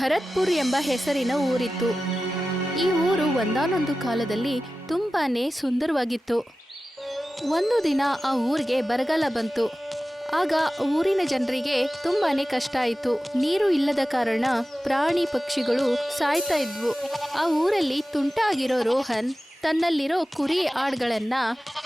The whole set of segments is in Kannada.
ಭರತ್ಪುರ್ ಎಂಬ ಹೆಸರಿನ ಊರಿತ್ತು. ಈ ಊರು ಒಂದಾನೊಂದು ಕಾಲದಲ್ಲಿ ತುಂಬಾನೇ ಸುಂದರವಾಗಿತ್ತು. ಒಂದು ದಿನ ಆ ಊರಿಗೆ ಬರಗಾಲ ಬಂತು. ಆಗ ಊರಿನ ಜನರಿಗೆ ತುಂಬಾನೇ ಕಷ್ಟ ಆಯಿತು. ನೀರು ಇಲ್ಲದ ಕಾರಣ ಪ್ರಾಣಿ ಪಕ್ಷಿಗಳು ಸಾಯ್ತಾ ಇದ್ವು. ಆ ಊರಲ್ಲಿ ತುಂಟ ಆಗಿರೋ ರೋಹನ್ ತನ್ನಲ್ಲಿರೋ ಕುರಿ ಆಡ್ಗಳನ್ನ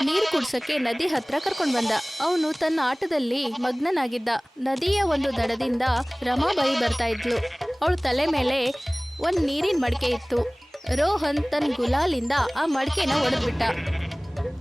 ನೀರು ಕುಡ್ಸಕ್ಕೆ ನದಿ ಹತ್ರ ಕರ್ಕೊಂಡು ಬಂದ. ಅವನು ತನ್ನ ಆಟದಲ್ಲಿ ಮಗ್ನನಾಗಿದ್ದ. ನದಿಯ ಒಂದು ದಡದಿಂದ ರಮಾಬಾಯಿ ಬರ್ತಾ ಇದ್ಲು. ಅವಳ ತಲೆ ಮೇಲೆ ಒಂದು ನೀರಿನ ಮಡಿಕೆ ಇತ್ತು. ರೋಹನ್ ತನ್ನ ಗುಲಾಲಿಂದ ಆ ಮಡಿಕೆನ ಒಡೆದ್ಬಿಟ್ಟ.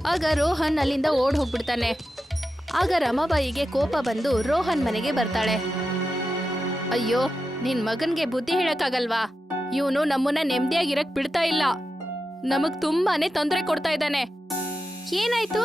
ಆಗ ರೋಹನ್ ಅಲ್ಲಿಂದ ಓಡ್ ಹೋಗ್ಬಿಡ್ತಾನೆ. ಆಗ ರಮಾಬಾಯಿಗೆ ಕೋಪ ಬಂದು ರೋಹನ್ ಮನೆಗೆ ಬರ್ತಾಳೆ. ಅಯ್ಯೋ, ನಿನ್ ಮಗನ್ಗೆ ಬುದ್ಧಿ ಹೇಳಕ್ಕಾಗಲ್ವಾ? ಇವನು ನಮ್ಮನ್ನ ನೆಮ್ಮದಿಯಾಗಿರಕ್ ಬಿಡ್ತಾ ಇಲ್ಲ. ನಮಗ್ ತುಂಬಾನೇ ತೊಂದರೆ ಕೊಡ್ತಾ ಇದ್ದಾನೆ. ಏನಾಯ್ತು?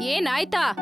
ಏನಾಯ್ತಾ?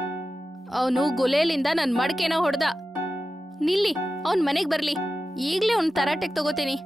ಅವನು ಗುಲೇಲಿಂದ ನನ್ ಮಡಕೆನ ಹೊಡೆದ. ನಿಲ್ಲಿ, ಅವನ್ ಮನೆಗ್ ಬರ್ಲಿ. ಈಗ್ಲೇ ಒಂದು ತರಾಟೆಗೆ ತಗೋತೀನಿ.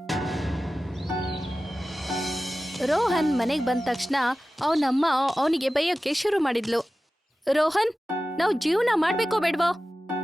ರೋಹನ್ ಮನೆಗೆ ಬಂದ ತಕ್ಷಣ ಅವನಮ್ಮ ಅವನಿಗೆ ಬೈಯೋಕೆ ಶುರು ಮಾಡಿದ್ಲು. ರೋಹನ್, ನಾವು ಜೀವನ ಮಾಡ್ಬೇಕೋ ಬೇಡ್ವೋ?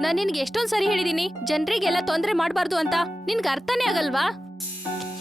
ನಾನು ನಿನ್ಗೆ ಎಷ್ಟೊಂದು ಸರಿ ಹೇಳಿದ್ದೀನಿ ಜನರಿಗೆಲ್ಲ ತೊಂದರೆ ಮಾಡಬಾರ್ದು ಅಂತ. ನಿನ್ಗೆ ಅರ್ಥನೇ ಆಗಲ್ವಾ?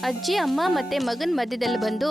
ಅಜ್ಜಿ, ಅಮ್ಮ ಮತ್ತೆ ಮಗನ ಮಧ್ಯದಲ್ಲಿ ಬಂದು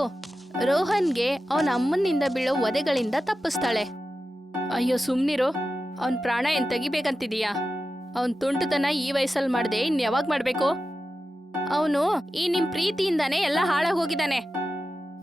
ರೋಹನ್ಗೆ ಅವನ ಅಮ್ಮನಿಂದ ಬೀಳೋ ಒದೆಗಳಿಂದ ತಪ್ಪಿಸ್ತಾಳೆ. ಅಯ್ಯೋ, ಸುಮ್ನಿರು. ಅವನ್ ಪ್ರಾಣ ಏನ್ ತೆಗಿಬೇಕಂತಿದೀಯಾ? ಅವನ್ ತುಂಟುತನ ಈ ವಯಸ್ಸಲ್ಲಿ ಮಾಡ್ದೆ ಇನ್ ಯಾವಾಗ ಮಾಡ್ಬೇಕು? ಅವನು ಈ ನಿಮ್ ಪ್ರೀತಿಯಿಂದಾನೇ ಎಲ್ಲ ಹಾಳಾಗ್ ಹೋಗಿದ್ದಾನೆ.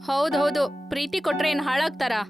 ಹೌದು ಪ್ರೀತಿ ಕೊಟ್ರೆ ಏನ್ ಹಾಳಾಗ್ತಾರಾ?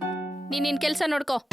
ನೀನ್ ನಿನ್ ಕೆಲ್ಸ ನೋಡ್ಕೋ.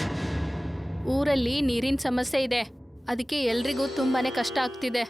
ಊರಲ್ಲಿ ನೀರಿನ ಸಮಸ್ಯೆ ಇದೆ. ಅದಕ್ಕೆ ಎಲ್ರಿಗೂ ತುಂಬಾನೇ ಕಷ್ಟ ಆಗ್ತಿದೆ.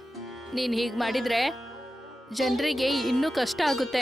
ನೀನ್ ಹೀಗ್ ಮಾಡಿದ್ರೆ ಜನರಿಗೆ ಇನ್ನೂ ಕಷ್ಟ ಆಗುತ್ತೆ.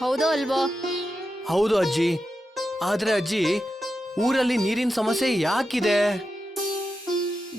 ಹೌದೋ ಅಲ್ವೋ? ಹೌದು ಅಜ್ಜಿ. ಆದ್ರೆ ಅಜ್ಜಿ ಊರಲ್ಲಿ ನೀರಿನ ಸಮಸ್ಯೆ ಯಾಕಿದೆ?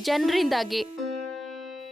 ಜನರಿಂದಾಗಿ.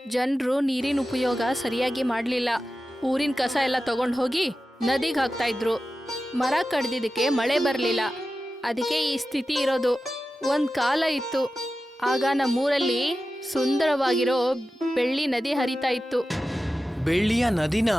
ಜನರು ನೀರಿನ ಉಪಯೋಗ ಸರಿಯಾಗಿ ಮಾಡಲಿಲ್ಲ. ಊರಿನ ಕಸ ಎಲ್ಲ ತಗೊಂಡು ಹೋಗಿ ನದಿಗೆ ಹಾಕ್ತಾ ಇದ್ರು. ಮರ ಕಡ್ದಿದ್ದಕ್ಕೆ ಮಳೆ ಬರಲಿಲ್ಲ. ಅದಕ್ಕೆ ಈ ಸ್ಥಿತಿ ಇರೋದು. ಒಂದು ಕಾಲ ಇತ್ತು. ಆಗ ನಮ್ಮೂರಲ್ಲಿ ಸುಂದರವಾಗಿರೋ ಬೆಳ್ಳಿ ನದಿ ಹರಿತಾ ಇತ್ತು. ಬೆಳ್ಳಿಯ ನದಿನ?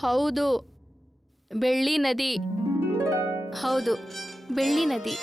ಹೌದು. ಬೆಳ್ಳಿ ನದಿ. ಹೌದು. ಬೆಳ್ಳಿ ನದಿ.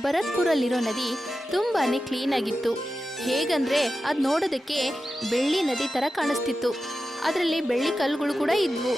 ಭರತ್ಪುರಲ್ಲಿರೋ ನದಿ ತುಂಬಾನೇ ಕ್ಲೀನ್ ಆಗಿತ್ತು ಹೇಗಂದ್ರೆ ಅದ್ ನೋಡೋದಕ್ಕೆ ಬೆಳ್ಳಿ ನದಿ ತರ ಕಾಣಿಸ್ತಿತ್ತು. ಅದರಲ್ಲಿ ಬೆಳ್ಳಿ ಕಲ್ಲುಗಳು ಕೂಡ ಇದ್ವು.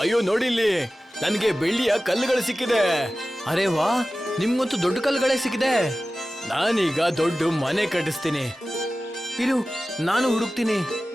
ಅಯ್ಯೋ ನೋಡಿಲ್ಲಿ. ನನಗೆ ಬೆಳ್ಳಿಯ ಕಲ್ಲುಗಳು ಸಿಕ್ಕಿದೆ. ಅರೆ ವಾ ನಿಮ್ಗಂತೂ ದೊಡ್ಡ ಕಲ್ಲುಗಳೇ ಸಿಕ್ಕಿದೆ. ನಾನೀಗ ದೊಡ್ಡ ಮನೆ ಕಟ್ಟಿಸ್ತೀನಿ. ಇರು ನಾನು ಹುಡುಕ್ತೀನಿ.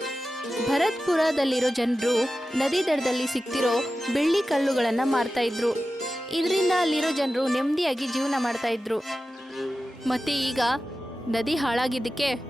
ಭರತ್ಪುರದಲ್ಲಿರೋ ಜನರು ನದಿ ದಡದಲ್ಲಿ ಸಿಕ್ತಿರೋ ಬೆಳ್ಳಿ ಕಲ್ಲುಗಳನ್ನ ಮಾರ್ತಾ ಇದ್ರು. ಇದರಿಂದ ಅಲ್ಲಿರೋ ಜನರು ನೆಮ್ಮದಿಯಾಗಿ ಜೀವನ ಮಾಡ್ತಾ ಇದ್ರು. ಮತ್ತೆ ಈಗ ನದಿ ಹಾಳಾಗಿದ್ದಕ್ಕೆ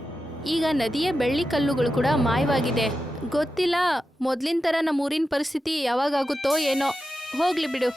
ಈಗ ನದಿಯ ಬೆಳ್ಳಿ ಕಲ್ಲುಗಳು ಕೂಡ ಮಾಯವಾಗಿದೆ. ಗೊತ್ತಿಲ್ಲ. ಮೊದ್ಲಿನ ಥರ ನಮ್ಮ ಊರಿನ ಪರಿಸ್ಥಿತಿ ಯಾವಾಗಾಗುತ್ತೋ ಏನೋ. ಹೋಗ್ಲಿ ಬಿಡು.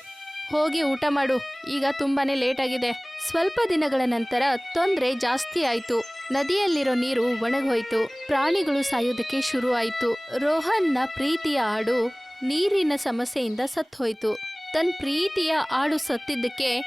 ಹೋಗಿ ಊಟ ಮಾಡು. ಈಗ ತುಂಬಾನೇ ಲೇಟ್ ಆಗಿದೆ. ಸ್ವಲ್ಪ ದಿನಗಳ ನಂತರ ತೊಂದರೆ ಜಾಸ್ತಿ ಆಯ್ತು. ನದಿಯಲ್ಲಿರೋ ನೀರು ಒಣಗೋಯ್ತು ಪ್ರಾಣಿಗಳು ಸಾಯೋದಕ್ಕೆ ಶುರು ಆಯ್ತು. ರೋಹನ್ನ ಪ್ರೀತಿಯ ಆಡು ನೀರಿನ ಸಮಸ್ಯೆಯಿಂದ ಸತ್ತು ಹೋಯ್ತು ತನ್ನ ಪ್ರೀತಿಯ ಆಡು ಸತ್ತಿದ್ದಕ್ಕೆ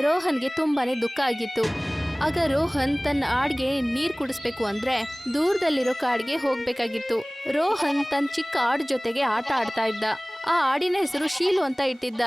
ರೋಹನ್ಗೆ ತುಂಬಾನೇ ದುಃಖ ಆಗಿತ್ತು. ಆಗ ರೋಹನ್ ತನ್ನ ಆಡ್ಗೆ ನೀರ್ ಕುಡಿಸ್ಬೇಕು ಅಂದ್ರೆ ದೂರದಲ್ಲಿರೋ ಕಾಡ್ಗೆ ಹೋಗ್ಬೇಕಾಗಿತ್ತು. ರೋಹನ್ ತನ್ನ ಚಿಕ್ಕ ಆಡ್ ಜೊತೆಗೆ ಆಟ ಆಡ್ತಾ ಇದ್ದ. ಆ ಆಡಿನ ಹೆಸರು ಶೀಲು ಅಂತ ಇಟ್ಟಿದ್ದ.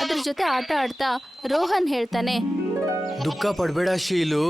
ಅದ್ರ ಜೊತೆ ಆಟ ಆಡ್ತಾ ರೋಹನ್ ಹೇಳ್ತಾನೆ ದುಃಖ ಪಡ್ಬೇಡ ಶೀಲು.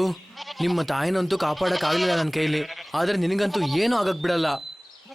ನಿಮ್ಮ ತಾಯಿನಂತೂ ಕಾಪಾಡಕ್ ಆಗ್ಲಿಲ್ಲ ನನ್ನ ಕೈಲಿ. ಆದ್ರೆ ನಿನಗಂತೂ ಏನೂ ಆಗಕ್ ಬಿಡಲ್ಲ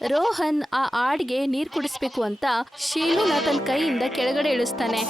ರೋಹನ್ ಆ ಆಡ್ಗೆ ನೀರ್ ಕುಡಿಸ್ಬೇಕು ಅಂತ ಶೀಲುನ ತನ್ನ ಕೈಯಿಂದ ಕೆಳಗಡೆ ಇಳಿಸ್ತಾನೆ.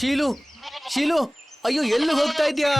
ಶೀಲು ಶೀಲು. ಅಯ್ಯೋ ಎಲ್ಲಿ ಹೋಗ್ತಾ ಇದ್ಯಾ?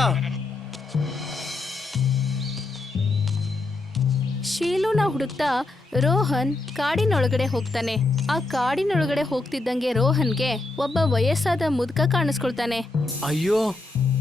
ಶೀಲುನ ಹುಡುಕ್ತಾ ರೋಹನ್ ಕಾಡಿನೊಳಗಡೆ ಹೋಗ್ತಾನೆ. ಆ ಕಾಡಿನೊಳಗಡೆ ಹೋಗ್ತಿದ್ದಂಗೆ ರೋಹನ್ಗೆ ಒಬ್ಬ ವಯಸ್ಸಾದ ಮುದುಕ ಕಾಣಿಸ್ಕೊಳ್ತಾನೆ. ಅಯ್ಯೋ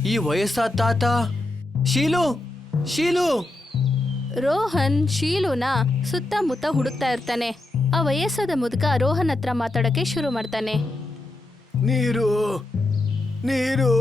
ಈ ವಯಸ್ಸಾದ ತಾತ? ಶೀಲು ಶೀಲು! ರೋಹನ್ ಶೀಲುನ ಸುತ್ತಮುತ್ತ ಹುಡುಕ್ತಾ ಇರ್ತಾನೆ. ಆ ವಯಸ್ಸಾದ ಮುದುಕ ರೋಹನ್ ಹತ್ರ ಮಾತಾಡಕ್ಕೆ ಶುರು ಮಾಡ್ತಾನೆ. ನೀರು ನೀರು.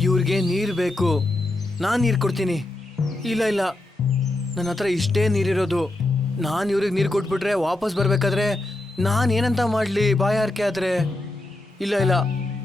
ಇವ್ರಿಗೆ ನೀರು ಬೇಕು. ನಾನು ನೀರು ಕೊಡ್ತೀನಿ. ಇಲ್ಲ ಇಲ್ಲ. ನನ್ನ ಹತ್ರ ಇಷ್ಟೇ ನೀರಿರೋದು. ನಾನು ಇವ್ರಿಗೆ ನೀರು ಕೊಟ್ಬಿಟ್ರೆ ವಾಪಸ್ ಬರಬೇಕಾದ್ರೆ ನಾನು ಏನಂತ ಮಾಡಲಿ ಬಾಯಾರಿಕೆ ಆದರೆ. ಇಲ್ಲ ಇಲ್ಲ.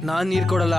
ನಾನು ನೀರು ಕೊಡಲ್ಲ.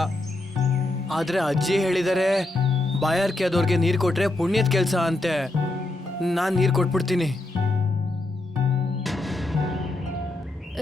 ಆದರೆ ಅಜ್ಜಿ ಹೇಳಿದ್ದಾರೆ ಬಾಯಾರಿಕೆ ಆದವ್ರಿಗೆ ನೀರು ಕೊಟ್ಟರೆ ಪುಣ್ಯದ ಕೆಲಸ ಅಂತೆ. ನಾನು ನೀರು ಕೊಟ್ಬಿಡ್ತೀನಿ.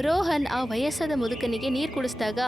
ರೋಹನ್ ಆ ವಯಸ್ಸಾದ ಮುದುಕನಿಗೆ ನೀರು ಕುಡಿಸಿದಾಗ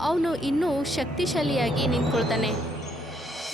ಅವನು ಇನ್ನೂ ಶಕ್ತಿಶಾಲಿಯಾಗಿ ನಿಂತ್ಕೊಳ್ತಾನೆ.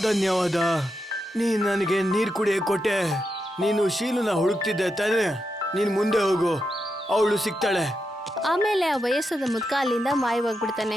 ಧನ್ಯವಾದ. ನೀ ನನಗೆ ನೀರು ಕುಡಿಯಕ್ಕೆ ಕೊಟ್ಟೆ. ನೀನು ಶೀಲುನ ಹುಡುಕ್ತಿದ್ದೆ ತಾನೆ. ನೀನ್ ಮುಂದೆ ಹೋಗು. ಅವಳು ಸಿಗ್ತಾಳೆ. ಆಮೇಲೆ ಆ ವಯಸ್ಸದ ಮುದ್ಕ ಅಲ್ಲಿಂದ ಮಾಯವಾಗ್ಬಿಡ್ತಾನೆ.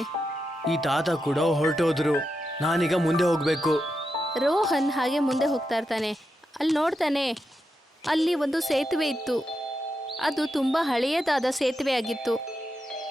ಈ ತಾತ ಕೂಡ ಹೊರಟೋದ್ರು ನಾನೀಗ ಮುಂದೆ ಹೋಗ್ಬೇಕು. ರೋಹನ್ ಹಾಗೆ ಮುಂದೆ ಹೋಗ್ತಾ ಇರ್ತಾನೆ. ಅಲ್ಲಿ ನೋಡ್ತಾನೆ ಅಲ್ಲಿ ಒಂದು ಸೇತುವೆ ಇತ್ತು. ಅದು ತುಂಬ ಹಳೆಯದಾದ ಸೇತುವೆ ಆಗಿತ್ತು.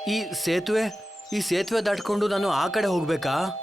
ಈ ಸೇತುವೆ? ಈ ಸೇತುವೆ ದಾಟ್ಕೊಂಡು ನಾನು ಆ ಕಡೆ ಹೋಗ್ಬೇಕಾ?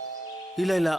ಇಲ್ಲ ಇಲ್ಲ.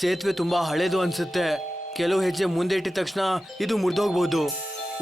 ಸೇತುವೆ ತುಂಬಾ ಹಳೇದು ಅನ್ಸುತ್ತೆ. ಕೆಲವು ಹೆಜ್ಜೆ ಮುಂದೆ ಇಟ್ಟಿದ ತಕ್ಷಣ ಇದು ಮುರಿದೋಗ್ಬೋದು.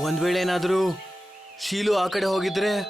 ಒಂದ್ ವೇಳೆ ಏನಾದರೂ ಶೀಲು ಆ ಕಡೆ ಹೋಗಿದ್ರೆ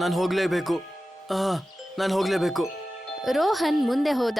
ನಾನು ಹೋಗ್ಲೇಬೇಕು. ಆ, ನಾನು ಹೋಗ್ಲೇಬೇಕು. ರೋಹನ್ ಮುಂದೆ ಹೋದ.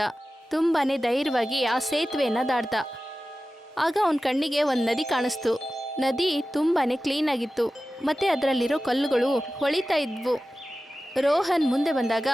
ತುಂಬಾನೇ ಧೈರ್ಯವಾಗಿ ಆ ಸೇತುವೆನ ದಾಟ್ದ. ಆಗ ಅವನ ಕಣ್ಣಿಗೆ ಒಂದು ನದಿ ಕಾಣಿಸ್ತು. ನದಿ ತುಂಬಾನೇ ಕ್ಲೀನ್ ಆಗಿತ್ತು. ಮತ್ತೆ ಅದರಲ್ಲಿರೋ ಕಲ್ಲುಗಳು ಹೊಳಿತಾ ಇದ್ವು. ರೋಹನ್ ಮುಂದೆ ಬಂದಾಗ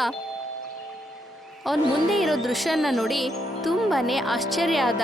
ಅವನ ಮುಂದೆ ಇರೋ ದೃಶ್ಯನ ನೋಡಿ ತುಂಬಾ ಆಶ್ಚರ್ಯ ಆದ.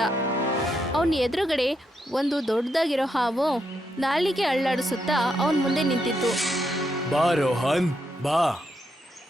ಅವನ ಎದುರುಗಡೆ ಒಂದು ದೊಡ್ಡದಾಗಿರೋ ಹಾವು ನಾಲಿಗೆ ಅಳ್ಳಾಡಿಸುತ್ತಾ ಅವನ ಮುಂದೆ ನಿಂತಿತ್ತು. ಬಾ ರೋಹನ್ ಬಾ.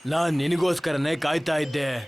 ನಾನ್ ನಿನಗೋಸ್ಕರನೇ ಕಾಯ್ತಾ ಇದ್ದೆ.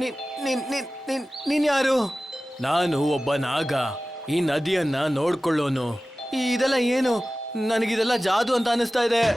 ನೀನ್- ಯಾರು? ನಾನು ಒಬ್ಬ ನಾಗ ಈ ನದಿಯನ್ನ ನೋಡ್ಕೊಳ್ಳೋನು. ಈ ಇದೆಲ್ಲ ಏನು? ನನಗಿದೆಲ್ಲ ಜಾದು ಅಂತ ಅನಿಸ್ತಾ ಇದೆ.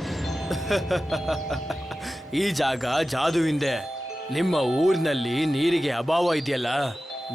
ಈ ಜಾಗ ಜಾದುವಿಂದೆ. ನಿಮ್ಮ ಊರಿನಲ್ಲಿ ನೀರಿಗೆ ಅಭಾವ ಇದೆಯಲ್ಲ?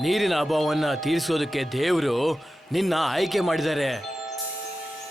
ನೀರಿನ ಅಭಾವವನ್ನ ತೀರಿಸೋದಕ್ಕೆ ದೇವರು ನಿನ್ನ ಆಯ್ಕೆ ಮಾಡಿದ್ದಾರೆ.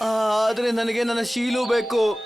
ಆದ್ರೆ ನನಗೆ ನನ್ನ ಶೀಲು ಬೇಕು.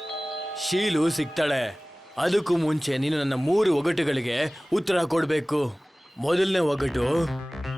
ಶೀಲು ಸಿಗ್ತಾಳೆ. ಅದಕ್ಕೂ ಮುಂಚೆ ನೀನು ನನ್ನ ಮೂರು ಒಗಟುಗಳಿಗೆ ಉತ್ತರ ಕೊಡಬೇಕು. ಮೊದಲನೇ ಒಗಟು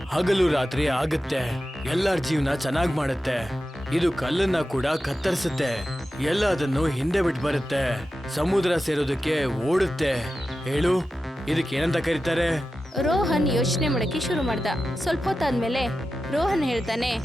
ಹಗಲು ರಾತ್ರಿ ಆಗುತ್ತೆ. ಎಲ್ಲರ ಜೀವನ ಚೆನ್ನಾಗಿ ಮಾಡುತ್ತೆ. ಇದು ಕಲ್ಲನ್ನ ಕೂಡ ಕತ್ತರಿಸುತ್ತೆ. ಎಲ್ಲ ಅದನ್ನು ಹಿಂದೆ ಬಿಟ್ಟು ಬರುತ್ತೆ. ಸಮುದ್ರ ಸೇರೋದಕ್ಕೆ ಓಡುತ್ತೆ. ಹೇಳು? ಇದಕ್ಕೆ ಏನಂತ ಕರೀತಾರೆ? ರೋಹನ್ ಯೋಚನೆ ಮಾಡಕ್ಕೆ ಶುರು ಮಾಡ್ದ. ಸ್ವಲ್ಪ ಹೊತ್ತಾದ್ಮೇಲೆ ರೋಹನ್ ಹೇಳ್ತಾನೆ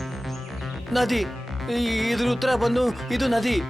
ನದಿ ಈ- ಇದ್ರ ಉತ್ತರ ಬಂದು ಇದು ನದಿ.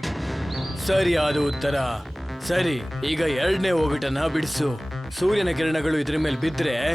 ಸರಿಯಾದ ಉತ್ತರ. ಸರಿ ಈಗ ಎರಡನೇ ಒಗಟನ್ನ ಬಿಡಿಸು. ಸೂರ್ಯನ ಕಿರಣಗಳು ಇದ್ರ ಮೇಲೆ ಬಿದ್ರೆ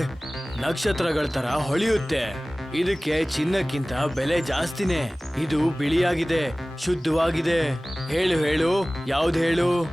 ನಕ್ಷತ್ರಗಳ ತರ ಹೊಳೆಯುತ್ತೆ. ಇದಕ್ಕೆ ಚಿನ್ನಕ್ಕಿಂತ ಬೆಲೆ ಜಾಸ್ತಿನೇ. ಇದು ಬಿಳಿಯಾಗಿದೆ ಶುದ್ಧವಾಗಿದೆ. ಹೇಳು ಹೇಳು ಯಾವ್ದು ಹೇಳು?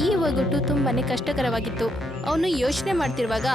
ಈ ಒಗಟು ತುಂಬಾನೇ ಕಷ್ಟಕರವಾಗಿತ್ತು. ಅವನು ಯೋಚನೆ ಮಾಡ್ತಿರುವಾಗ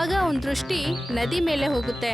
ಆಗ ಅವನ ದೃಷ್ಟಿ ನದಿ ಮೇಲೆ ಹೋಗುತ್ತೆ.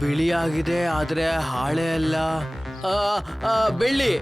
ಬಿಳಿಯಾಗಿದೆ, ಆದ್ರೆ ಹಾಳೆ ಅಲ್ಲ. ಬೆಳ್ಳಿ.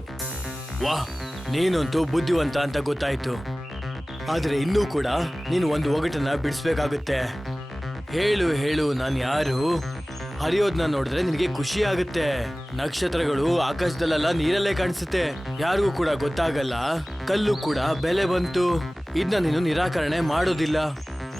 ವಾಹ್, ನೀನಂತೂ ಬುದ್ಧಿವಂತ ಅಂತ ಗೊತ್ತಾಯ್ತು. ಆದ್ರೆ ಇನ್ನೂ ಕೂಡ ನೀನು ಒಂದು ಒಗಟನ್ನ ಬಿಡಿಸ್ಬೇಕಾಗುತ್ತೆ. ಹೇಳು ಹೇಳು, ನಾನು ಯಾರು? ಹರಿಯೋದ್ನ ನೋಡಿದ್ರೆ ನಿನಗೆ ಖುಷಿ ಆಗುತ್ತೆ. ನಕ್ಷತ್ರಗಳು ಆಕಾಶದಲ್ಲೆಲ್ಲ ನೀರಲ್ಲೇ ಕಾಣಿಸುತ್ತೆ. ಯಾರಿಗೂ ಕೂಡ ಗೊತ್ತಾಗಲ್ಲ. ಕಲ್ಲು ಕೂಡ ಬೆಲೆ ಬಂತು. ಇದನ್ನ ನೀನು ನಿರಾಕರಣೆ ಮಾಡೋದಿಲ್ಲ.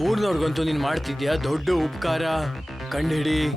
ಊರ್ನವ್ರಿಗಂತೂ ನೀನ್ ಮಾಡ್ತಿದ್ಯಾ ದೊಡ್ಡ ಉಪಕಾರ. ಕಂಡಿಡಿ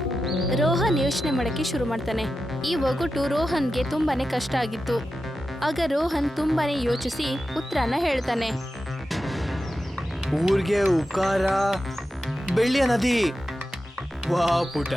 ರೋಹನ್ ಯೋಚನೆ ಮಾಡಕ್ಕೆ ಶುರು ಮಾಡ್ತಾನೆ. ಈ ಒಗಟು ರೋಹನ್ಗೆ ತುಂಬಾನೇ ಕಷ್ಟ ಆಗಿತ್ತು. ಆಗ ರೋಹನ್ ತುಂಬಾನೇ ಯೋಚಿಸಿ ಉತ್ತರನ ಹೇಳ್ತಾನೆ. ಊರ್ಗೆ ಉಪಕಾರ. ಬೆಳ್ಳಿಯ ನದಿ. ವಾ ಪುಟ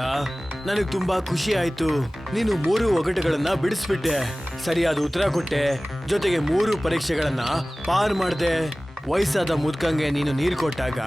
ನನಗ್ ತುಂಬಾ ಖುಷಿ ಆಯ್ತು. ನೀನು ಮೂರು ಒಗಟುಗಳನ್ನ ಬಿಡಿಸ್ಬಿಟ್ಟೆ. ಸರಿಯಾದ ಉತ್ತರ ಕೊಟ್ಟೆ. ಜೊತೆಗೆ ಮೂರು ಪರೀಕ್ಷೆಗಳನ್ನ ಪಾರ್ ಮಾಡ್ದೆ. ವಯಸ್ಸಾದ ಮುದ್ಕಂಗೆ ನೀನು ನೀರು ಕೊಟ್ಟಾಗ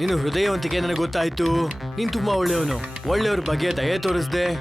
ನೀನು ಹೃದಯವಂತಿಕೆ ನನಗೆ ಗೊತ್ತಾಯ್ತು. ನೀನ್ ತುಂಬಾ ಒಳ್ಳೆಯವನು. ಒಳ್ಳೆಯವ್ರ ಬಗ್ಗೆ ದಯೆ ತೋರಿಸ್ದೆ.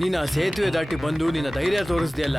ನೀನು ಆ ಸೇತುವೆ ದಾಟಿ ಬಂದು ನಿನ್ನ ಧೈರ್ಯ ತೋರಿಸ್ದೆಯಲ್ಲ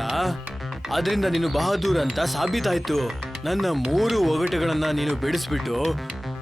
ಅದರಿಂದ ನೀನು ಬಹದ್ದೂರ್ ಅಂತ ಸಾಬೀತಾಯ್ತು. ನನ್ನ ಮೂರು ಒಗಟುಗಳನ್ನ ನೀನು ಬಿಡಿಸ್ಬಿಟ್ಟು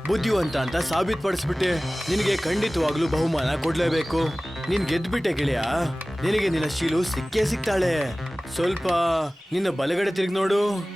ಬುದ್ಧಿವಂತ ಅಂತ ಸಾಬೀತುಪಡಿಸ್ಬಿಟ್ಟೆ. ನಿನಗೆ ಖಂಡಿತವಾಗ್ಲೂ ಬಹುಮಾನ ಕೊಡ್ಲೇಬೇಕು. ನೀನ್ ಗೆದ್ಬಿಟ್ಟೆ ಗೆಳೆಯ. ನಿನಗೆ ನಿನ್ನ ಶೀಲು ಸಿಕ್ಕೇ ಸಿಗ್ತಾಳೆ ಸ್ವಲ್ಪ ನಿನ್ನ ಬಲಗಡೆ ತಿರುಗಿ ನೋಡು.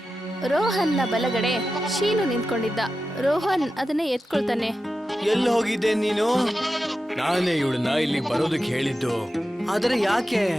ರೋಹನ್ನ ಬಲಗಡೆ ಶೀನು ನಿಂತ್ಕೊಂಡಿದ್ದ. ರೋಹನ್ ಅದನ್ನ ಎತ್ಕೊಳ್ತಾನೆ. ಎಲ್ಲಿ ಹೋಗಿದ್ದೆ ನೀನು? ನಾನೇ ಇವಳನ್ನ ಇಲ್ಲಿ ಬರೋದಕ್ಕೆ ಹೇಳಿದ್ದು. ಆದರೆ ಯಾಕೆ?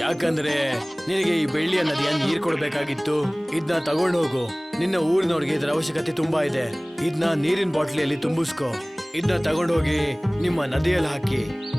ಯಾಕಂದ್ರೆ ನಿನಗೆ ಈ ಬೆಳ್ಳಿಯ ನದಿಯ ನೀರ್ ಕೊಡ್ಬೇಕಾಗಿತ್ತು. ಇದನ್ನ ತಗೊಂಡು ಹೋಗು ನಿನ್ನ ಊರಿನವ್ರಿಗೆ ಇದರ ಅವಶ್ಯಕತೆ ತುಂಬಾ ಇದೆ. ಇದನ್ನ ನೀರಿನ ಬಾಟ್ಲಿಯಲ್ಲಿ ತುಂಬಿಸ್ಕೋ. ಇದನ್ನ ತಗೊಂಡೋಗಿ ನಿಮ್ಮ ನದಿಯಲ್ಲಿ ಹಾಕಿ.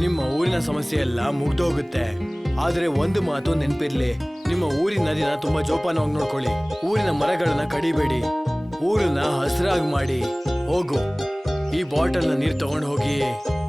ನಿಮ್ಮ ಊರಿನ ಸಮಸ್ಯೆ ಎಲ್ಲ ಮುಗ್ದೋಗುತ್ತೆ. ಆದ್ರೆ ಒಂದು ಮಾತು ನೆನ್ಪಿರ್ಲಿ. ನಿಮ್ಮ ಊರಿನ ನದಿನ ತುಂಬಾ ಜೋಪಾನವಾಗಿ ನೋಡ್ಕೊಳ್ಳಿ. ಊರಿನ ಮರಗಳನ್ನ ಕಡಿಬೇಡಿ. ಊರನ್ನ ಹಸಿರಾಗಿ ಮಾಡಿ. ಹೋಗು. ಈ ಬಾಟಲ್ನ ನೀರ್ ತಗೊಂಡು ಹೋಗಿ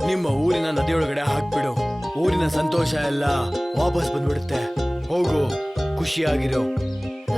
ನಿಮ್ಮ ಊರಿನ ನದಿಯೊಳಗಡೆ ಹಾಕ್ಬಿಡು. ಊರಿನ ಸಂತೋಷ ಎಲ್ಲ ವಾಪಸ್ ಬಂದ್ಬಿಡುತ್ತೆ. ಹೋಗು. ಖುಷಿಯಾಗಿರೋ.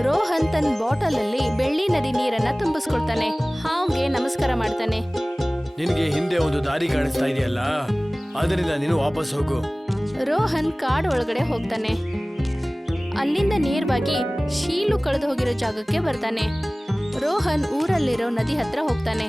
ರೋಹನ್ ತನ್ನ ಬಾಟಲ್ ಅಲ್ಲಿ ಬೆಳ್ಳಿ ನದಿ ನೀರನ್ನ ತುಂಬಿಸ್ಕೊಳ್ತಾನೆ. ಹಾವ್ಗೆ ನಮಸ್ಕಾರ ಮಾಡ್ತಾನೆ. ನಿನಗೆ ಹಿಂದೆ ಒಂದು ದಾರಿ ಕಾಣಿಸ್ತಾ ಇದೆಯಲ್ಲ? ಅದರಿಂದ ನೀನು ವಾಪಸ್ ಹೋಗು. ರೋಹನ್ ಕಾಡ್ ಒಳಗಡೆ ಹೋಗ್ತಾನೆ. ಅಲ್ಲಿಂದ ನೇರವಾಗಿ ಶೀಲು ಕಳೆದು ಹೋಗಿರೋ ಜಾಗಕ್ಕೆ ಬರ್ತಾನೆ. ರೋಹನ್ ಊರಲ್ಲಿರೋ ನದಿ ಹತ್ರ ಹೋಗ್ತಾನೆ.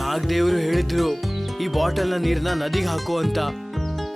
ನಾಗದೇವರು ಹೇಳಿದ್ರು ಈ ಬಾಟಲ್ನ ನೀರನ್ನ ನದಿಗೆ ಹಾಕು ಅಂತ.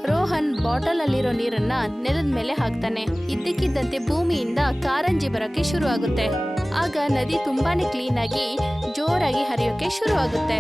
ರೋಹನ್ ಬಾಟಲ್ ಅಲ್ಲಿರೋ ನೀರನ್ನ ನೆಲದ ಮೇಲೆ ಹಾಕ್ತಾನೆ. ಇದ್ದಕ್ಕಿದ್ದಂತೆ ಭೂಮಿಯಿಂದ ಕಾರಂಜಿ ಬರೋಕೆ ಶುರು ಆಗುತ್ತೆ ಆಗ ನದಿ ತುಂಬಾನೇ ಕ್ಲೀನ್ ಆಗಿ ಜೋರಾಗಿ ಹರಿಯೋಕೆ ಶುರು ಆಗುತ್ತೆ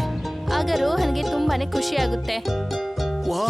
ಆಗ ರೋಹನ್ಗೆ ತುಂಬಾನೇ ಖುಷಿ ಆಗುತ್ತೆ. ವಾ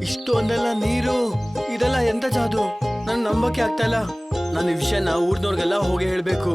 ಇಷ್ಟೊಂದೆಲ್ಲ ನೀರು ಇದೆಲ್ಲ ಎಂತ ಜಾದು? ನನ್ ನಂಬಕ್ಕೆ ಆಗ್ತಾ ಇಲ್ಲ ನಾನು ಈ ವಿಷಯನ ಊರ್ನವ್ರಿಗೆಲ್ಲ ಹೋಗಿ ಹೇಳ್ಬೇಕು.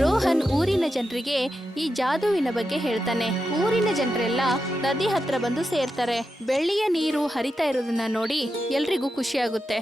ರೋಹನ್ ಊರಿನ ಜನರಿಗೆ ಈ ಜಾದುವಿನ ಬಗ್ಗೆ ಹೇಳ್ತಾನೆ. ಊರಿನ ಜನರೆಲ್ಲ ನದಿ ಹತ್ರ ಬಂದು ಸೇರ್ತಾರೆ. ಬೆಳ್ಳಿಯ ನೀರು ಹರಿತಾ ಇರೋದನ್ನ ನೋಡಿ ಎಲ್ರಿಗೂ ಖುಷಿ ಆಗುತ್ತೆ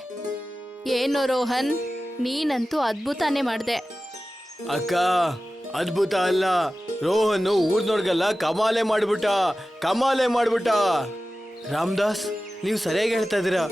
ಏನೋ ರೋಹನ್? ನೀನಂತೂ ಅದ್ಭುತಾನೇ ಮಾಡ್ದೆ. ಅಕ್ಕ ಅದ್ಭುತ ಅಲ್ಲ. ರೋಹನ್ ಊರ್ನವ್ರಿಗೆಲ್ಲ ಕಮಾಲೆ ಮಾಡ್ಬಿಟ್ಟ. ಕಮಾಲೆ ಮಾಡ್ಬಿಟ್ಟ. ರಾಮದಾಸ್ ನೀವು ಸರಿಯಾಗಿ ಹೇಳ್ತಾ ಇದೀರಾ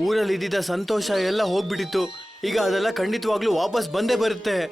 ಊರಲ್ಲಿ ಇದ್ದಿದ್ದ ಸಂತೋಷ ಎಲ್ಲ ಹೋಗ್ಬಿಟ್ಟಿತ್ತು. ಈಗ ಅದೆಲ್ಲ ಖಂಡಿತವಾಗ್ಲೂ ವಾಪಸ್ ಬಂದೇ ಬರುತ್ತೆ.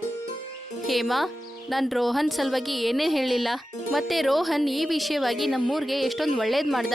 ಹೇಮಾ, ನಾನು ರೋಹನ್ ಸಲುವಾಗಿ ಏನೇ ಹೇಳಿಲ್ಲ. ಮತ್ತೆ ರೋಹನ್ ಈ ವಿಷಯವಾಗಿ ನಮ್ಮೂರ್ಗೆ ಎಷ್ಟೊಂದು ಒಳ್ಳೇದ್ ಮಾಡ್ದ.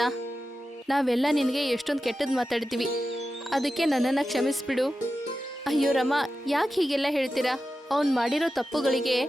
ನಾವೆಲ್ಲ ನಿನಗೆ ಎಷ್ಟೊಂದು ಕೆಟ್ಟದ್ ಮಾತಾಡ್ತೀವಿ. ಅದಕ್ಕೆ ನನ್ನನ್ನ ಕ್ಷಮಿಸ್ಬಿಡು. ಅಯ್ಯೋ ರಮ, ಯಾಕೆ ಹೀಗೆಲ್ಲ ಹೇಳ್ತೀರಾ? ಅವನ್ ಮಾಡಿರೋ ತಪ್ಪುಗಳಿಗೆ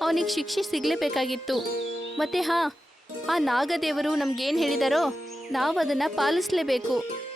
ಅವನಿಗೆ ಶಿಕ್ಷೆ ಸಿಗ್ಲೇಬೇಕಾಗಿತ್ತು. ಮತ್ತೆ ಹಾ, ಆ ನಾಗದೇವರು ನಮ್ಗೇನ್ ಹೇಳಿದಾರೋ ನಾವು ಅದನ್ನ ಪಾಲಿಸ್ಲೇಬೇಕು.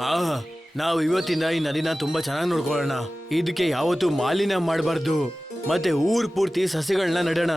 ಆ, ನಾವು ಇವತ್ತಿಂದ ಈ ನದಿನ ತುಂಬಾ ಚೆನ್ನಾಗಿ ನೋಡ್ಕೊಳ್ಳೋಣ. ಇದಕ್ಕೆ ಯಾವತ್ತೂ ಮಾಲಿನ್ಯ ಮಾಡಬಾರ್ದು. ಮತ್ತೆ ಊರ್ ಪೂರ್ತಿ ಸಸಿಗಳನ್ನ ನೆಡೋಣ.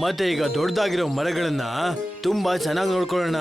ಮತ್ತೆ ಈಗ ದೊಡ್ಡದಾಗಿರೋ ಮರಗಳನ್ನ ತುಂಬಾ ಚೆನ್ನಾಗಿ ನೋಡ್ಕೊಳ್ಳೋಣ.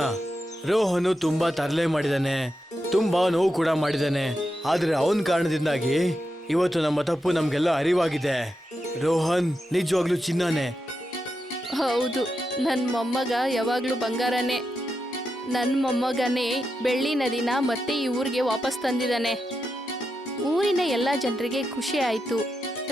ರೋಹನು ತುಂಬಾ ತರಲೆ ಮಾಡಿದಾನೆ. ತುಂಬಾ ನೋವು ಕೂಡ ಮಾಡಿದಾನೆ. ಆದ್ರೆ ಅವನ ಕಾರಣದಿಂದಾಗಿ ಇವತ್ತು ನಮ್ಮ ತಪ್ಪು ನಮ್ಗೆಲ್ಲ ಅರಿವಾಗಿದೆ. ರೋಹನ್ ನಿಜವಾಗ್ಲೂ ಚಿನ್ನಾನೆ. ಹೌದು ನನ್ನ ಮೊಮ್ಮಗ ಯಾವಾಗಲೂ ಬಂಗಾರನೇ. ನನ್ನ ಮೊಮ್ಮಗನೇ ಬೆಳ್ಳಿ ನದಿನ ಮತ್ತೆ ಈ ಊರಿಗೆ ವಾಪಸ್ ತಂದಿದ್ದಾನೆ. ಊರಿನ ಎಲ್ಲ ಜನರಿಗೆ ಖುಷಿ ಆಯಿತು.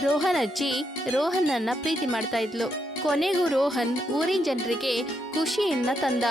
ರೋಹನ್ ಅಜ್ಜಿ ರೋಹನನ್ನ ಪ್ರೀತಿ ಮಾಡ್ತಾ ಇದ್ಲು. ಕೊನೆಗೂ ರೋಹನ್ ಊರಿನ ಜನರಿಗೆ ಖುಷಿಯನ್ನ ತಂದ.